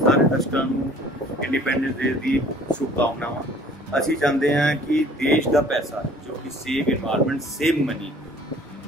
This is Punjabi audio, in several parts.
ਸਾਰੇ ਦਰਸ਼ਕਾਂ ਨੂੰ ਇੰਡੀਪੈਂਡੈਂਸ ਡੇ ਦੀ ਸ਼ੁਭਕਾਮਨਾਵਾਂ। ਅਸੀਂ ਚਾਹੁੰਦੇ ਹਾਂ ਕਿ ਦੇਸ਼ ਦਾ ਪੈਸਾ, ਜੋ ਕਿ ਸੇਵ এনवायरमेंट ਸੇਵ ਮਨੀ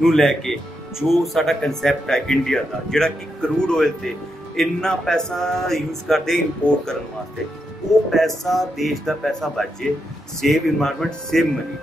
ਨੂੰ ਲੈ ਕੇ ਜੋ ਸਾਡਾ ਕਨਸੈਪਟ ਹੈ ਇੰਡੀਆ ਦਾ, ਜਿਹੜਾ ਕਿ ਕਰੂਡ ਆਇਲ ਤੇ ਇੰਨਾ ਪੈਸਾ ਯੂਜ਼ ਕਰਦੇ ਇੰਪੋਰਟ ਕਰਨ ਵਾਸਤੇ, ਉਹ ਪੈਸਾ, ਦੇਸ਼ ਦਾ ਪੈਸਾ ਬਚੇ ਸੇਵ এনवायरमेंट ਸੇਵ ਮਨੀ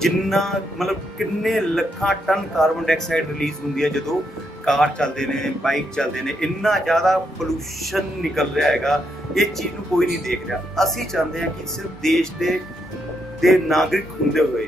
ਜਿੰਨਾ ਮਤਲਬ ਕਿੰਨੇ ਲੱਖਾਂ ਟਨ ਕਾਰਬਨ ਡਾਈਆਕਸਾਈਡ ਰਿਲੀਜ਼ ਹੁੰਦੀ ਹੈ ਜਦੋਂ ਕਾਰ ਚੱਲਦੇ ਨੇ, ਬਾਈਕ ਚੱਲਦੇ ਨੇ, ਇੰਨਾ ਜ਼ਿਆਦਾ ਪੋਲੂਸ਼ਨ ਨਿਕਲ ਰਿਹਾ ਹੈਗਾ, ਇਹ ਚੀਜ਼ ਨੂੰ ਕੋਈ ਨਹੀਂ ਦੇਖ ਰਿਹਾ। ਅਸੀਂ ਚਾਹੁੰਦੇ ਹਾਂ ਕਿ ਸਿਰਫ ਦੇਸ਼ ਦੇ ਦੇ ਨਾਗਰਿਕ ਹੁੰਦੇ ਹੋਏ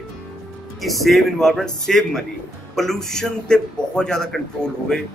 ਕਿ save environment save money pollution ਤੇ ਬਹੁਤ ਜ਼ਿਆਦਾ ਕੰਟਰੋਲ ਹੋਵੇ।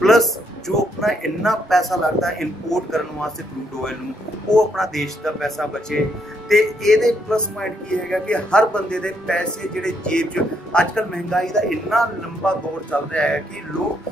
ਪਲੱਸ ਜੋ ਆਪਣਾ ਇੰਨਾ ਪੈਸਾ ਲੱਗਦਾ ਇੰਪੋਰਟ ਕਰਨ ਵਾਸਤੇ ਕਰੂਡ ਆਇਲ ਨੂੰ, ਉਹ ਆਪਣਾ ਦੇਸ਼ ਦਾ ਪੈਸਾ ਬਚੇ। ਤੇ ਇਹਦੇ ਪਲੱਸ ਪੁਆਇੰਟ ਕੀ ਹੈਗਾ ਕਿ ਹਰ ਬੰਦੇ ਦੇ ਪੈਸੇ ਜਿਹੜੇ ਜੇਬ 'ਚ ਅੱਜ ਕੱਲ ਮਹਿੰਗਾਈ ਦਾ ਇੰਨਾ ਲੰਬਾ ਦੌਰ ਚੱਲ ਰਿਹਾ ਹੈ ਕਿ ਲੋਕ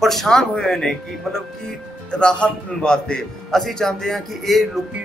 ਪਰੇਸ਼ਾਨ ਹੋਏ ਨੇ ਕਿ ਮਤਲਬ ਕਿ ਰਾਹਤ ਮਿਲਣ ਵਾਸਤੇ। ਅਸੀਂ ਚਾਹੁੰਦੇ ਹਾਂ ਕਿ ਇਹ ਲੋਕੀ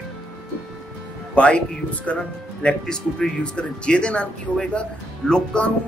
ਬਾਈਕ ਯੂਜ਼ ਕਰਨ ਇਲੈਕਟ੍ਰਿਕ ਸਕੂਟਰ ਯੂਜ਼ ਕਰਨ, ਜਿਹਦੇ ਨਾਲ ਕੀ ਹੋਵੇਗਾ, ਲੋਕਾਂ ਨੂੰ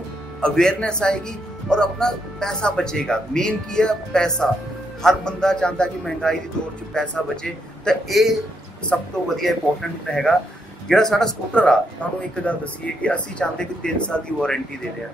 ਅਵੇਅਰਨੈਸ ਆਏਗੀ ਔਰ ਆਪਣਾ ਪੈਸਾ ਬਚੇਗਾ। ਮੇਨ ਕੀ ਹੈ? ਪੈਸਾ। ਹਰ ਬੰਦਾ ਚਾਹੁੰਦਾ ਕਿ ਮਹਿੰਗਾਈ ਦੇ ਦੌਰ 'ਚ ਪੈਸਾ ਬਚੇ। ਤਾਂ ਇਹ ਸਭ ਤੋਂ ਵਧੀਆ ਇੰਪੋਰਟੈਂਟ ਹੈਗਾ। ਜਿਹੜਾ ਸਾਡਾ ਸਕੂਟਰ ਆ, ਤੁਹਾਨੂੰ ਇੱਕ ਗੱਲ ਦਸੀਏ ਕਿ ਅਸੀਂ ਚਾਹੁੰਦੇ ਕਿ 3 ਸਾਲ ਦੀ ਵਾਰੰਟੀ ਦੇ ਰਿਹਾ।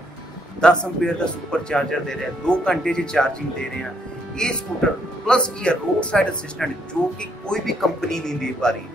10 ਐਂਪੀਅਰ ਦਾ ਸੁਪਰ ਚਾਰਜਰ ਦੇ ਰਿਹਾ। 2 ਘੰਟੇ ਦੀ ਚਾਰਜਿੰਗ ਦੇ ਰਹੇ। ਆ ਇਹ ਸਕੂਟਰ ਪਲੱਸ ਕੀ ਹੈ? ਰੋਡ ਸਾਈਡ ਅਸਿਸਟੈਂਟ ਜੋ ਕਿ ਕੋਈ ਵੀ ਕੰਪਨੀ ਨਹੀਂ ਦੇ ਪਾ ਰਹੀ।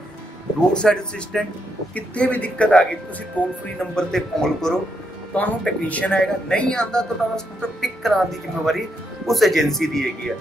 ਰੋਡ ਸਾਈਡ ਅਸਿਸਟੈਂਟ ਕਿੱਥੇ ਵੀ ਦਿੱਕਤ ਆ ਗਈ, ਤੁਸੀਂ ਟੋਲ ਫ੍ਰੀ ਨੰਬਰ ਤੇ ਕਾਲ ਕਰੋ। ਤੁਹਾਨੂੰ ਟੈਕਨੀਸ਼ੀਅਨ ਆਏਗਾ, ਨਹੀਂ ਆਂਦਾ ਤਾਂ ਤੁਹਾਡਾ ਸਕੂਟਰ ਪਿਕ ਕਰਾਉਣ ਦੀ ਜ਼ਿੰਮੇਵਾਰੀ ਉਸ ਏਜੰਸੀ ਦੀ ਹੈਗੀ ਹੈ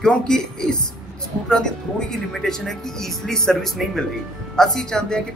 ਕਿਉਂਕਿ ਇਸ ਸਕੂਟਰਾਂ ਦੀ ਥੋੜੀ ਜਿਹੀ ਲਿਮਿਟੇਸ਼ਨ ਹੈ ਕਿ ਈਜ਼ਲੀ ਸਰਵਿਸ ਨਹੀਂ ਮਿਲ ਰਹੀ। ਅਸੀਂ ਚਾਹੁੰਦੇ ਹਾਂ ਕਿ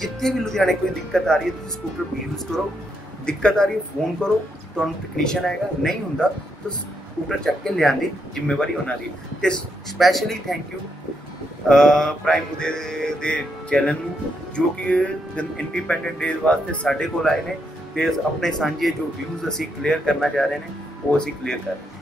ਜਿੱਥੇ ਵੀ ਲੁਧਿਆਣੇ ਕੋਈ ਦਿੱਕਤ ਆ ਰਹੀ ਹੈ, ਤੁਸੀਂ ਸਕੂਟਰ ਯੂਜ਼ ਕਰੋ। ਦਿੱਕਤ ਆ ਰਹੀ ਹੈ ਫੋਨ ਕਰੋ। ਤੁਹਾਨੂੰ ਟੈਕਨੀਸ਼ੀਅਨ ਆਏਗਾ, ਨਹੀਂ ਹੁੰਦਾ ਤਾਂ ਸਕੂਟਰ ਚੱਕ ਕੇ ਲਿਆਉਣ ਦੀ ਜ਼ਿੰਮੇਵਾਰੀ ਉਹਨਾਂ ਦੀ। ਤੇ ਸਪੈਸ਼ਲੀ ਥੈਂਕ ਯੂ ਪ੍ਰਾਈਮ ਦੇ ਦੇ ਚੈਨਲ ਨੂੰ, ਜੋ ਕਿ ਇੰਡੀਪੈਂਡੈਂਟ ਡੇ ਵਾਸਤੇ ਸਾਡੇ ਕੋਲ ਆਏ ਨੇ। ਤੇ ਆਪਣੇ ਸਾਂਝੇ ਜੋ ਵਿਊਜ਼ ਅਸੀਂ ਕਲੀਅਰ ਕਰਨਾ ਚਾਹ ਰਹੇ ਨੇ, ਉਹ ਅਸੀਂ ਕਲੀਅਰ ਕਰ ਰਹੇ ਹਾਂ।